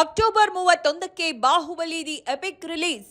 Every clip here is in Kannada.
ಮೂವತ್ತೊಂದಕ್ಕೆ ಬಾಹುಬಲಿ ದಿ ಎಪಿಕ್ ರಿಲೀಸ್.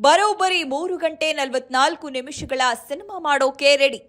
ಬರೋಬ್ಬರಿ ಮೂರು ಗಂಟೆ ನಲವತ್ನಾಲ್ಕು ನಿಮಿಷಗಳ ಸಿನಿಮಾ ಮಾಡೋಕೆ ರೆಡಿ.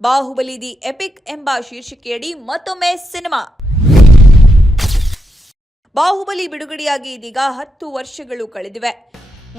ಬಾಹುಬಲಿ ದಿ ಎಪಿಕ್ ಎಂಬ ಶೀರ್ಷಿಕೆಯಡಿ ಮತ್ತೊಮ್ಮೆ ಸಿನಿಮಾ. ಬಾಹುಬಲಿ ಬಿಡುಗಡೆಯಾಗಿ ಇದೀಗ ಹತ್ತು ವರ್ಷಗಳು ಕಳೆದಿವೆ.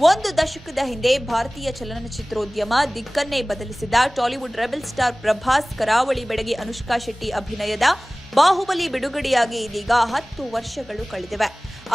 ಒಂದು ದಶಕದ ಹಿಂದೆ ಭಾರತೀಯ ಚಲನಚಿತ್ರೋದ್ಯಮ ದಿಕ್ಕನ್ನೇ ಬದಲಿಸಿದ ಟಾಲಿವುಡ್ ರೆಬಲ್ ಸ್ಟಾರ್ ಪ್ರಭಾಸ್ ಕರಾವಳಿ ಬೆಡಗಿ ಅನುಷ್ಕಾ ಶೆಟ್ಟಿ ಅಭಿನಯದ ಬಾಹುಬಲಿ ಬಿಡುಗಡೆಯಾಗಿ ಇದೀಗ ಹತ್ತು ವರ್ಷಗಳು ಕಳೆದಿವೆ.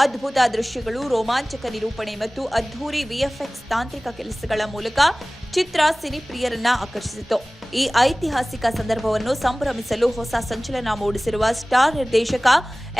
ಅದ್ಭುತ ದೃಶ್ಯಗಳು, ರೋಮಾಂಚಕ ನಿರೂಪಣೆ ಮತ್ತು ಅದ್ಧೂರಿ ವಿಎಫ್ಎಕ್ಸ್ ತಾಂತ್ರಿಕ ಕೆಲಸಗಳ ಮೂಲಕ ಚಿತ್ರ ಸಿನಿಪ್ರಿಯರನ್ನ ಆಕರ್ಷಿಸಿತು. ಈ ಐತಿಹಾಸಿಕ ಸಂದರ್ಭವನ್ನು ಸಂಭ್ರಮಿಸಲು ಹೊಸ ಸಂಚಲನ ಮೂಡಿಸಿರುವ ಸ್ಟಾರ್ ನಿರ್ದೇಶಕ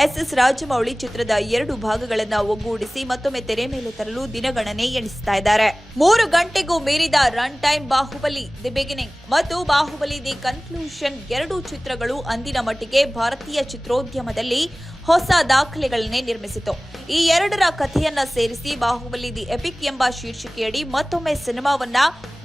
ಎಸ್ ಎಸ್ ರಾಜಮೌಳಿ ಚಿತ್ರದ ಎರಡು ಭಾಗಗಳನ್ನು ಒಗ್ಗೂಡಿಸಿ ಮತ್ತೊಮ್ಮೆ ತೆರೆ ಮೇಲೆ ತರಲು ದಿನಗಣನೆ ಎಣಿಸ್ತಾ ಇದ್ದಾರೆ. ಮೂರು ಗಂಟೆಗೂ ಮೀರಿದ run time Baahubali the Beginning ಮತ್ತು ಬಾಹುಬಲಿ ದಿ ಕನ್ಕ್ಲೂಷನ್ ಎರಡೂ ಚಿತ್ರಗಳು ಅಂದಿನ ಮಟ್ಟಿಗೆ ಭಾರತೀಯ ಚಿತ್ರೋದ್ಯಮದಲ್ಲಿ ಹೊಸ ದಾಖಲೆಗಳನ್ನೇ ನಿರ್ಮಿಸಿತು. ಈ ಎರಡರ ಕಥೆಯನ್ನ ಸೇರಿಸಿ ಬಾಹುಬಲಿ ದಿ ಎಪಿಕ್ ಎಂಬ ಶೀರ್ಷಿಕೆಯಡಿ ಮತ್ತೊಮ್ಮೆ ಸಿನಿಮಾವನ್ನ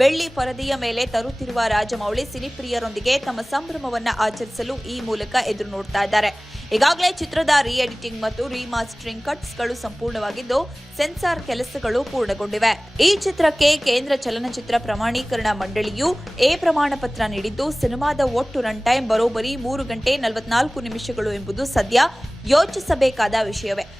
ಬೆಳ್ಳಿ ಪರದೆಯ ಮೇಲೆ ತರುತ್ತಿರುವ ರಾಜಮೌಳಿ ಸಿನಿಪ್ರಿಯರೊಂದಿಗೆ ತಮ್ಮ ಸಂಭ್ರಮವನ್ನ ಆಚರಿಸಲು ಈ ಮೂಲಕ ಎದುರು ನೋಡ್ತಾ ಇದ್ದಾರೆ. ಈಗಾಗಲೇ ಚಿತ್ರದ ರೀ ಎಡಿಟಿಂಗ್ ಮತ್ತು ರೀಮಾಸ್ಟರಿಂಗ್ ಕಟ್ಸ್ಗಳು ಸಂಪೂರ್ಣವಾಗಿದ್ದು, ಸೆನ್ಸಾರ್ ಕೆಲಸಗಳು ಪೂರ್ಣಗೊಂಡಿವೆ. ಈ ಚಿತ್ರಕ್ಕೆ ಕೇಂದ್ರ ಚಲನಚಿತ್ರ ಪ್ರಮಾಣೀಕರಣ ಮಂಡಳಿಯು ಎ ಪ್ರಮಾಣ ಪತ್ರ ನೀಡಿದ್ದು, ಸಿನಿಮಾದ ಒಟ್ಟು ರನ್ ಟೈಮ್ ಬರೋಬ್ಬರಿ ಮೂರು ಗಂಟೆ ನಲವತ್ನಾಲ್ಕು ನಿಮಿಷಗಳು ಎಂಬುದು ಸದ್ಯ ಯೋಚಿಸಬೇಕಾದ ವಿಷಯವೇ.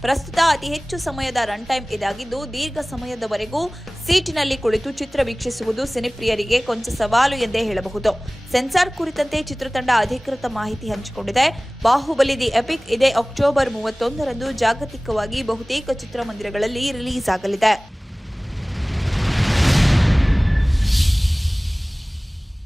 ಪ್ರಸ್ತುತ ಅತಿ ಹೆಚ್ಚು ಸಮಯದ ರನ್ ಟೈಮ್ ಇದಾಗಿದ್ದು, ದೀರ್ಘ ಸಮಯದವರೆಗೂ ಸೀಟಿನಲ್ಲಿ ಕುಳಿತು ಚಿತ್ರ ವೀಕ್ಷಿಸುವುದು ಸಿನಿಪ್ರಿಯರಿಗೆ ಕೊಂಚ ಸವಾಲು ಎಂದೇ ಹೇಳಬಹುದು. ಸೆನ್ಸಾರ್ ಕುರಿತಂತೆ ಚಿತ್ರತಂಡ ಅಧಿಕೃತ ಮಾಹಿತಿ ಹಂಚಿಕೊಂಡಿದೆ. ಬಾಹುಬಲಿ ದಿ ಎಪಿಕ್ ಇದೇ ಅಕ್ಟೋಬರ್ ಮೂವತ್ತೊಂದರಂದು ಜಾಗತಿಕವಾಗಿ ಬಹುತೇಕ ಚಿತ್ರಮಂದಿರಗಳಲ್ಲಿ ರಿಲೀಸ್ ಆಗಲಿದೆ